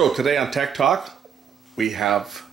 So today on Tech Talk, we have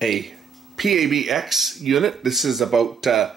a PABX unit. This is about, uh,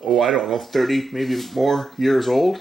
oh, I don't know, 30, maybe more years old.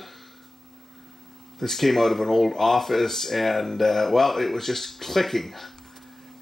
This came out of an old office and, uh, well, it was just clicking.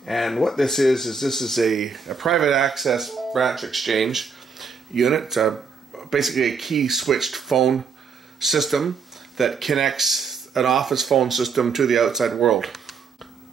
And what this is, is this is a, a private access branch exchange unit, basically a key switched phone system that connects an office phone system to the outside world.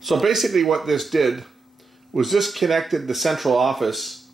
So basically what this did was this connected the central office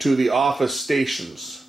to the office stations.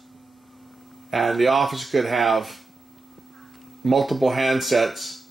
And the office could have multiple handsets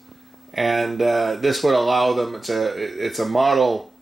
and uh, this would allow them, it's a, it's a model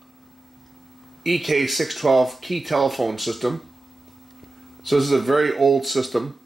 EK612 key telephone system. So this is a very old system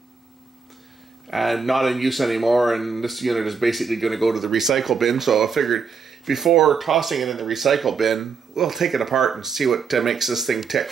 and not in use anymore and this unit is basically going to go to the recycle bin so I figured before tossing it in the recycle bin, we'll take it apart and see what uh, makes this thing tick.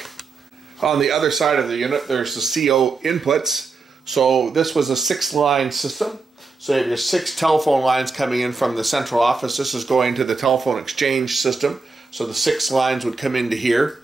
On the other side of the unit, there's the CO inputs. So this was a six line system. So you have your six telephone lines coming in from the central office. This is going to the telephone exchange system. So the six lines would come into here.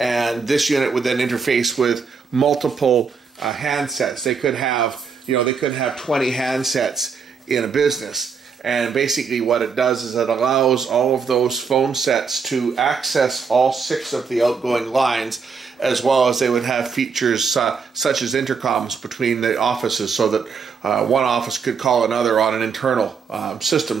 And this unit would then interface with multiple uh, handsets. They could have, you know, they could have 20 handsets in a business. And basically what it does is it allows all of those phone sets to access all six of the outgoing lines as well as they would have features uh, such as intercoms between the offices so that uh, one office could call another on an internal um, system.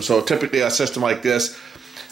So typically a system like this,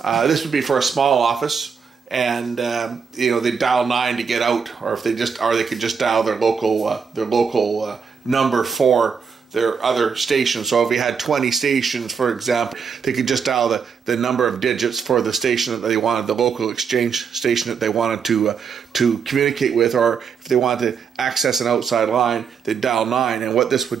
uh, this would be for a small office and um, you know they dial nine to get out or if they just or they could just dial their local uh, their local uh, number for their other stations. So if we had 20 stations, for example, they could just dial the, the number of digits for the station that they wanted, the local exchange station that they wanted to uh, to communicate with, or if they wanted to access an outside line, they dial 9. And what this would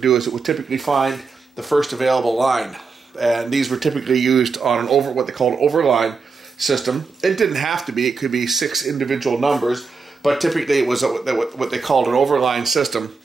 do is it would typically find the first available line. And these were typically used on an over what they called overline system. It didn't have to be, it could be six individual numbers, but typically it was a, what they called an overline system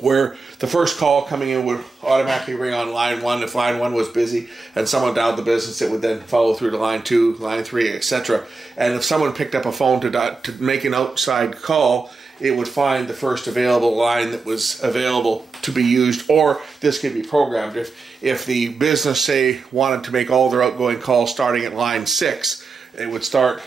where the first call coming in would automatically ring on line one. If line one was busy and someone dialed the business, it would then follow through to line two, line three, etc. And if someone picked up a phone to, to make an outside call, it would find the first available line that was available to be used, or this could be programmed. If if the business say wanted to make all their outgoing calls starting at line six, it would start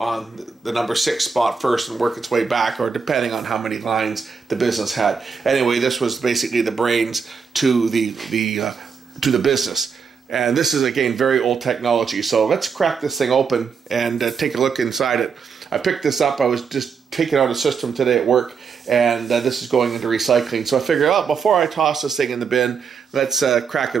on the number six spot first and work its way back, or depending on how many lines the business had. Anyway, this was basically the brains to the the uh, to the business. And this is again very old technology. So let's crack this thing open and uh, take a look inside it. I picked this up. I was just taking out a system today at work, and uh, this is going into recycling. So I figured, oh, before I toss this thing in the bin, let's uh, crack it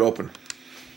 open.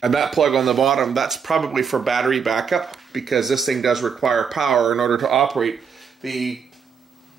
And that plug on the bottom, that's probably for battery backup because this thing does require power in order to operate. The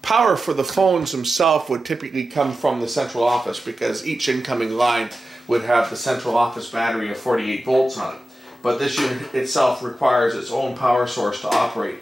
power for the phones themselves would typically come from the central office because each incoming line would have the central office battery of 48 volts on it. But this unit itself requires its own power source to operate.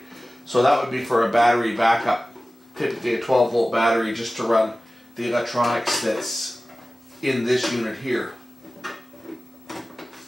So that would be for a battery backup, typically a 12 volt battery just to run the electronics that's in this unit here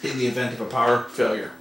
in the event of a power failure.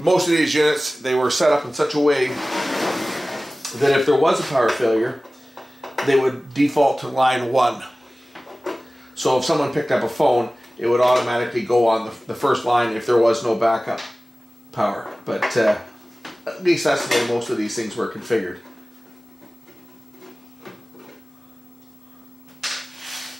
Most of these units, they were set up in such a way that if there was a power failure, they would default to line one. So if someone picked up a phone, it would automatically go on the, the first line if there was no backup power. But uh, at least that's the way most of these things were configured.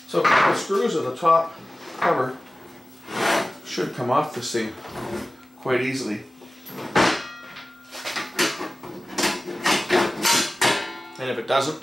So a couple screws on the top cover should come off this thing quite easily. And if it doesn't,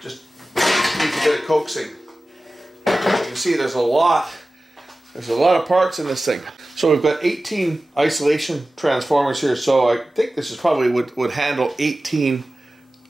just needs a bit of coaxing. You can see there's a lot, there's a lot of parts in this thing. So we've got 18 isolation transformers here, so I think this is probably would, would handle 18,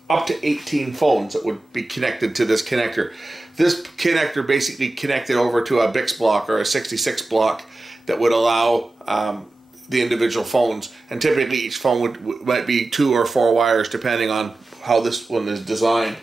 up to 18 phones that would be connected to this connector. This connector basically connected over to a BIX block or a 66 block that would allow um, the individual phones. And typically each phone would might be two or four wires depending on how this one is designed.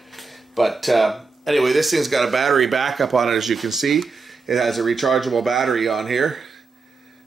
But uh, anyway, this thing's got a battery backup on it as you can see. It has a rechargeable battery on here.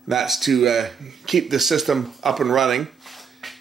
that's to uh, keep the system up and running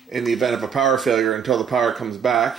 in the event of a power failure until the power comes back.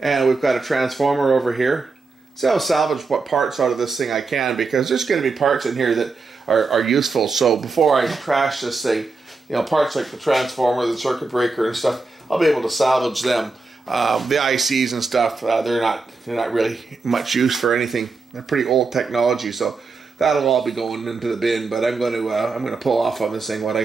And we've got a transformer over here. So I'll salvage what parts out of this thing I can because there's going to be parts in here that are, are useful. So before I trash this thing, you know, parts like the transformer, the circuit breaker and stuff, I'll be able to salvage them. Um, the ICs and stuff, uh, they're not they're not really much use for anything. They're pretty old technology, so that'll all be going into the bin. But I'm going to uh, I'm going to pull off on this thing what I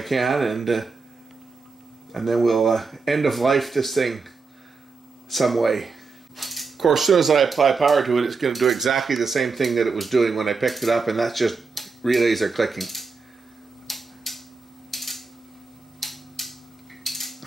can, and uh, and then we'll uh, end of life this thing some way. Of course, as soon as I apply power to it, it's going to do exactly the same thing that it was doing when I picked it up, and that's just relays are clicking.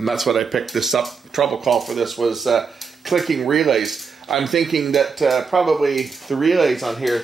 And that's what I picked this up. Trouble call for this was uh, clicking relays. I'm thinking that uh, probably the relays on here,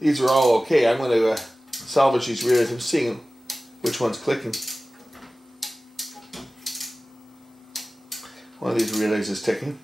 these are all okay. I'm going to uh, salvage these relays. I'm seeing which one's clicking. One of these relays is ticking.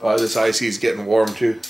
Oh, this IC is getting warm too.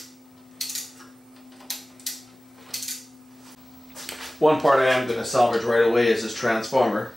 One part I am going to salvage right away is this transformer.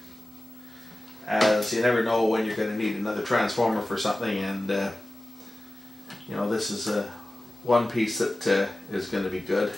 As you never know when you're going to need another transformer for something and uh, you know this is uh, one piece that uh, is going to be good.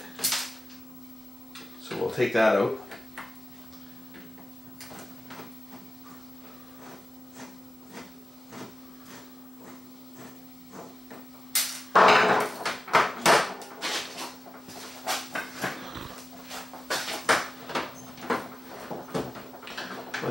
So we'll take that out.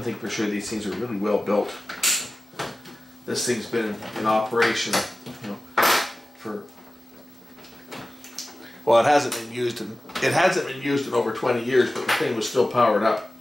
Think for sure these things are really well built. This thing's been in operation, you know, for well, it hasn't been used in it hasn't been used in over 20 years, but the thing was still powered up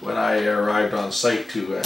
when I arrived on site to uh,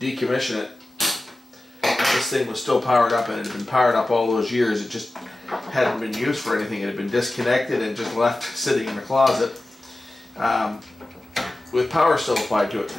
decommission it. This thing was still powered up, and it had been powered up all those years. It just hadn't been used for anything. It had been disconnected and just left sitting in the closet um, with power still applied to it.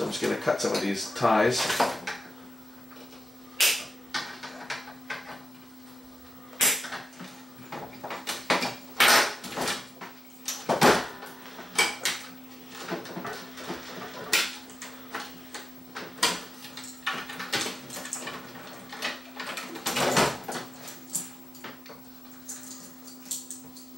I'm just going to cut some of these ties.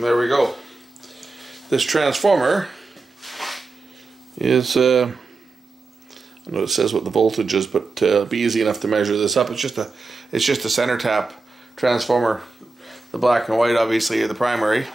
And there we go. This transformer is, uh, I know it says what the voltage is, but uh, it'll be easy enough to measure this up. It's just a, it's just a center tap transformer. The black and white obviously are the primary.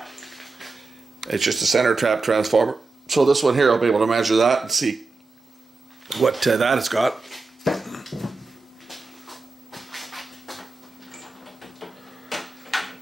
It's just a center tap transformer. So this one here, I'll be able to measure that and see what uh, that has got.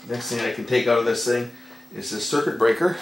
Next thing I can take out of this thing is this circuit breaker.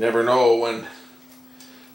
Never know when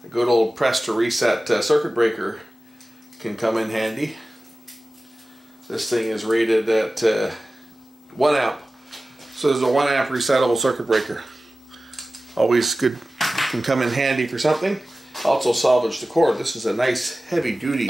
a good old press to reset uh, circuit breaker can come in handy. This thing is rated at uh, 1 amp. So there's a 1 amp resettable circuit breaker. Always good, can come in handy for something also salvage the cord. This is a nice heavy duty,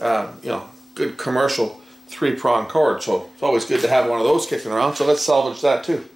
uh, you know, good commercial three prong cord. So it's always good to have one of those kicking around. So let's salvage that too.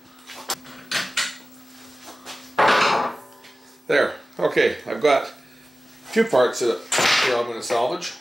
There. Okay, I've got a few parts that I'm going to salvage.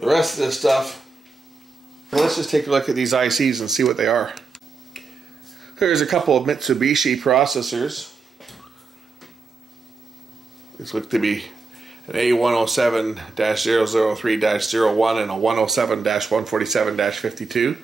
The rest of this stuff, let's just take a look at these ICs and see what they are. Here's a couple of Mitsubishi processors. This looks to be an A107-003-01 and a 107-147-52.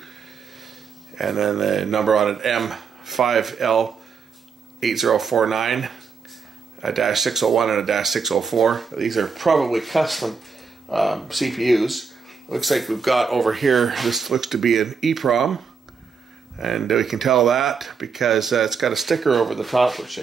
And then the number on it M5L8049, a dash 601 and a dash 604. These are probably custom um, CPUs. Looks like we've got over here, this looks to be an EEPROM. And we can tell that because uh, it's got a sticker over the top which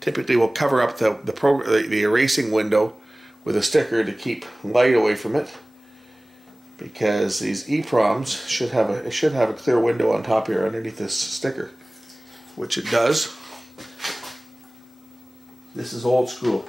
typically will cover up the the, the, the erasing window with a sticker to keep light away from it because these EPROMs should have a should have a clear window on top here underneath this sticker which it does this is old school.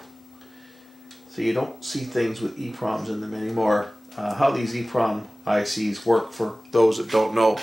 So you don't see things with EPROMs in them anymore. Uh, how these EPROM ICs work for those that don't know.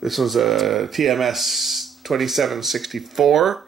This was a TMS 2764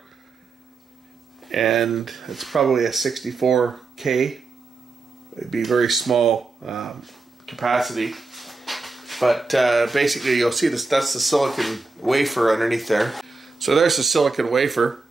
and it's probably a 64k it'd be very small um, capacity. But uh, basically you'll see this that's the silicon wafer underneath there so there's the silicon wafer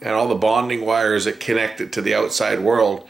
and all the bonding wires that connect it to the outside world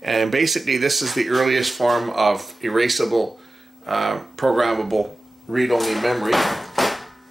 and basically this is the earliest form of erasable uh, programmable read-only memory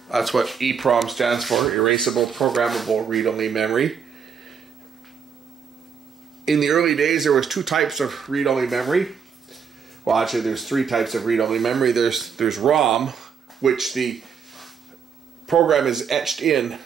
that's what EPROM stands for erasable programmable read-only memory in the early days, there was two types of read-only memory. Well, actually, there's three types of read-only memory. There's there's ROM, which the program is etched in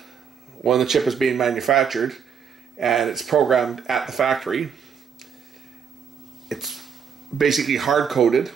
when the chip is being manufactured, and it's programmed at the factory. It's basically hard coded.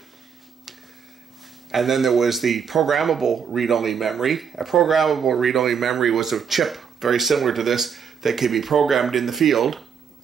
And then there was the programmable read-only memory. A programmable read-only memory was a chip very similar to this that could be programmed in the field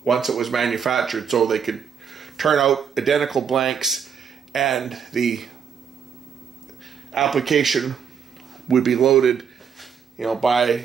once it was manufactured so they could turn out identical blanks and the application would be loaded you know by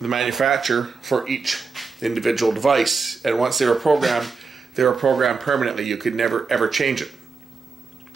the manufacturer for each individual device and once they were programmed they were programmed permanently you could never ever change it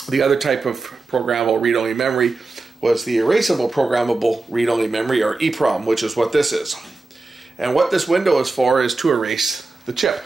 the other type of programmable read-only memory was the erasable programmable read-only memory or EPROM which is what this is and what this window is for is to erase the chip.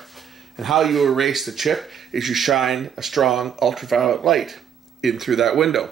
And how you erase the chip is you shine a strong ultraviolet light in through that window.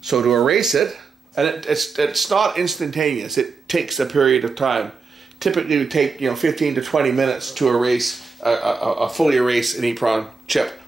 So to erase it, and it, it's it's not instantaneous. It takes a period of time. Typically, would take you know 15 to 20 minutes to erase a, a, a fully erase an EPROM chip.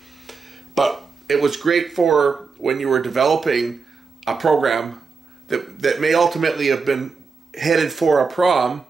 But it was great for when you were developing a program that that may ultimately have been headed for a PROM,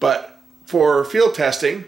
but for field testing,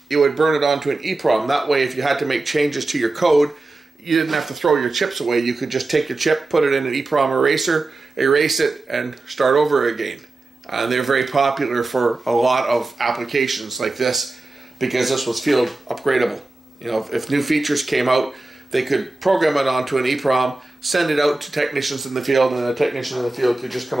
you would burn it onto an EPROM. That way, if you had to make changes to your code, you didn't have to throw your chips away. You could just take your chip, put it in an EPROM eraser, erase it, and start over again. And they're very popular for a lot of applications like this because this was field upgradable. You know, if, if new features came out, they could program it onto an EPROM, send it out to technicians in the field, and the technician in the field could just come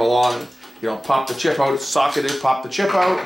along and you know pop the chip out, socket it, pop the chip out,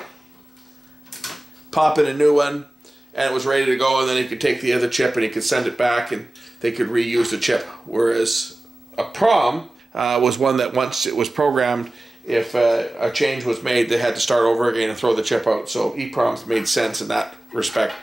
pop in a new one, and it was ready to go. And then he could take the other chip and he could send it back, and they could reuse the chip. Whereas a PROM uh, was one that once it was programmed, if uh, a change was made, they had to start over again and throw the chip out. So EPROMs made sense in that respect.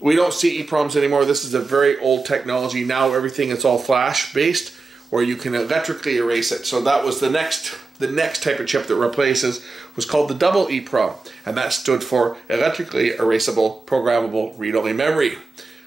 We don't see EPROMs anymore. This is a very old technology. Now everything is all flash based, where you can electrically erase it. So that was the next the next type of chip that replaces was called the double EPROM, and that stood for electrically erasable programmable read-only memory.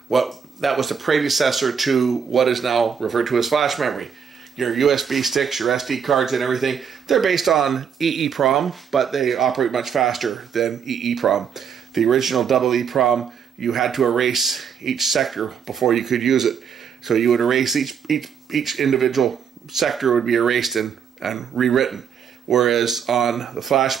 What that was the predecessor to what is now referred to as flash memory. Your USB sticks, your SD cards, and everything, they're based on EEPROM, but they operate much faster than EEPROM. The original double EEPROM, you had to erase each sector before you could use it. So you would erase each each each individual sector would be erased and, and rewritten. Whereas on the flash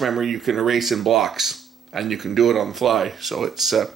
memory, you can erase in blocks and you can do it on the fly. So it's a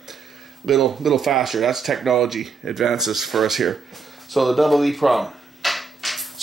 little little faster. That's technology advances for us here. So the double EPROM.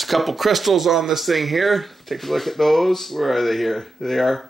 A couple crystals on this thing here. Take a look at those. Where are they here? There they are.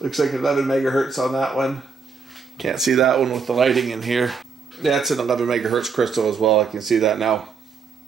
Looks like 11 megahertz on that one. Can't see that one with the lighting in here. That's an 11 megahertz crystal as well. I can see that now.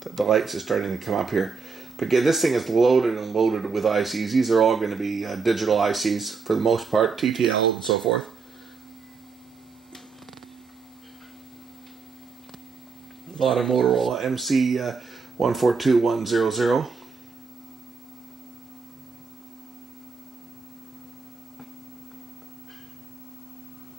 The lights are starting to come up here. But again, this thing is loaded and loaded with ICs. These are all going to be uh, digital ICs for the most part, TTL and so forth. A lot of Motorola MC uh, 142100.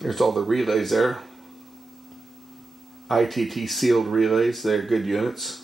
There's all the relays there. ITT sealed relays, they're good units.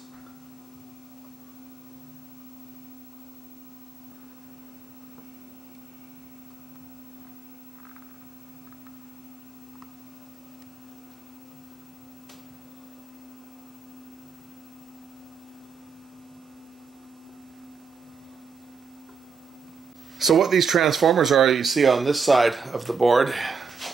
So what these transformers are, you see on this side of the board,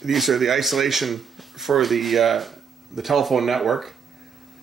these are the isolation for the uh, the telephone network.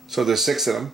So there's six of them,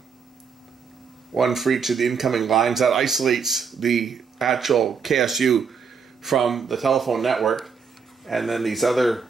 one for each of the incoming lines. That isolates the actual KSU from the telephone network, and then these other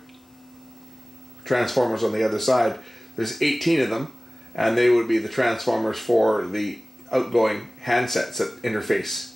transformers on the other side. There's 18 of them, and they would be the transformers for the outgoing handsets that interface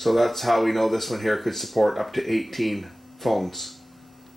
so that's how we know this one here could support up to 18 phones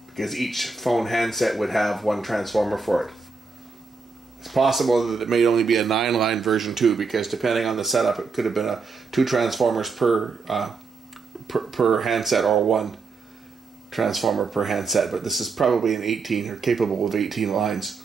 because each phone handset would have one transformer for it. It's possible that it may only be a nine line version too because depending on the setup it could have been a two transformers per uh, per, per handset or one transformer per handset but this is probably an 18 or capable of 18 lines.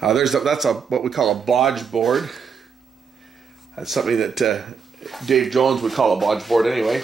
Uh, there's a, that's a what we call a bodge board. That's something that uh, Dave Jones would call a bodge board anyway.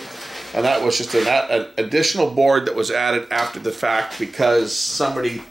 And that was just an, an additional board that was added after the fact because somebody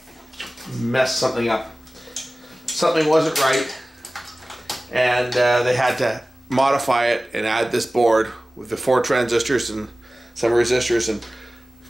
messed something up. Something wasn't right, and uh, they had to modify it and add this board with the four transistors and some resistors and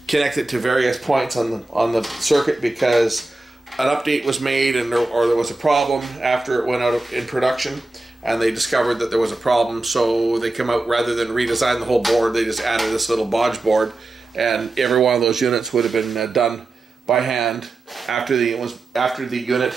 connect it to various points on the on the circuit because an update was made and there, or there was a problem after it went out of, in production and they discovered that there was a problem so they come out rather than redesign the whole board they just added this little bodge board and every one of those units would have been uh, done by hand after the was after the unit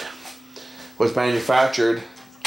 was manufactured.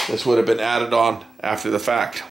This would have been added on after the fact.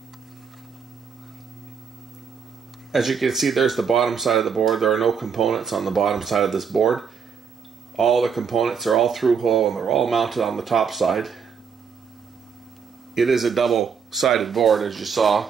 As you can see there's the bottom side of the board. There are no components on the bottom side of this board. All the components are all through hole and they're all mounted on the top side it is a double-sided board as you saw.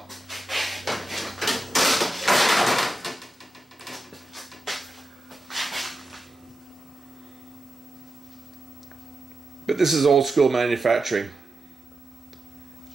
But this is old school manufacturing.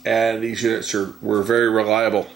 And these units are were very reliable.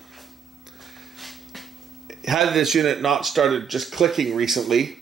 Had this unit not started just clicking recently,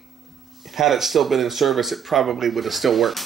had it still been in service, it probably would have still worked.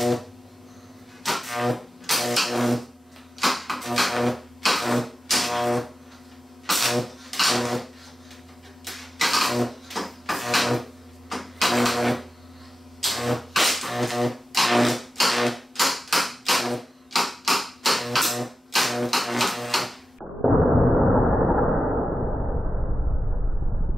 Uh...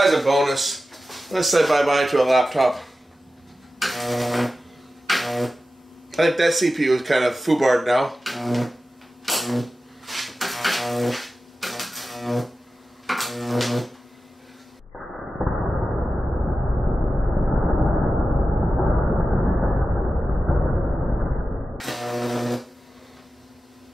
As a bonus, let's say bye-bye to a laptop. I think that CPU is kind of foobarred now.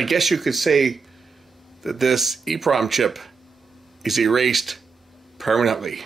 I guess you could say that this EEPROM chip is erased permanently.